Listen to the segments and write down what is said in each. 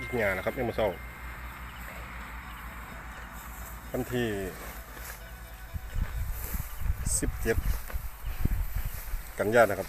อีกงานนะครับเนี่ยมาเศร้าวันที่สิบเจ็ดกันยายนะครับ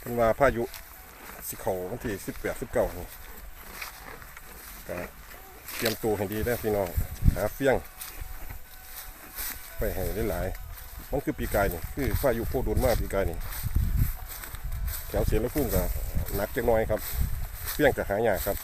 เป็นว่าพายุสิเขาวันที่สิบแปดสิบเก้าก็เตรียมตัวให้ดีนะพี่น้องหาเฟี้ยง ไปให้ได้หลายมันคือปีกายนี่คือพายุโพดุลมากปีกายนี่แถวเสียนและพุ่มกับหนักจักหน้อยครับ เฟี้ยงกับหายากครับ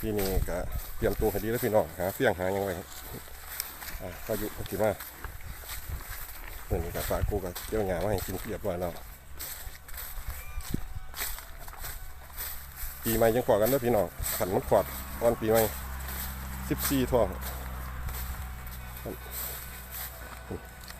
ปีนี้ก็เตรียมตัวให้ดีแล้วพี่น้องหาเฟี้ยงหายังไงอ่าพายุพักิมาเมื่อนกับฝากกูกับเจ้าหยามาให้กินเรียบร้อยแล้วปีใหม่ยังขอกันด้อพี่น้องขันมันขวดวันปีใหม่สิบสี่ท่อง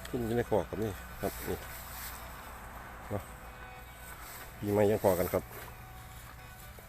ขึ้นอยี่ในขวดกับนี่ครับนี่ปีใหม่ยังขอกันครับ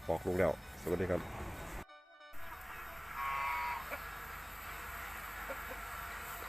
ออกลูกแล้ว สวัสดีครับ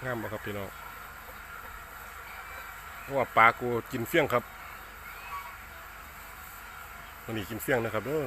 งามบ่ครับพี่น้องเพราะว่าปลากูกินเฟี้ยงครับวันนี้กินเฟี้ยงนะครับเด้อ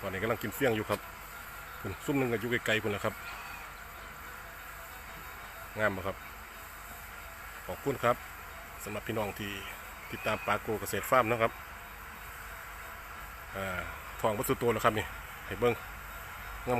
ตอนนี้กำลังกินเฟี้ยงอยู่ครับพุ่นซุ่มหนึงก็อยู่ไกลๆพุ่นแหละครับ งามบ่ครับ ขอบคุณครับสำหรับพี่น้องที่ติดตามปลาโกเกษตรฟาร์มนะครับ อ่า ทองวัสุตัวแล้วครับนี่ให้เบิ้ง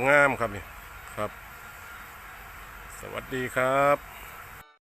งามๆครับนี่ครับ สวัสดีครับ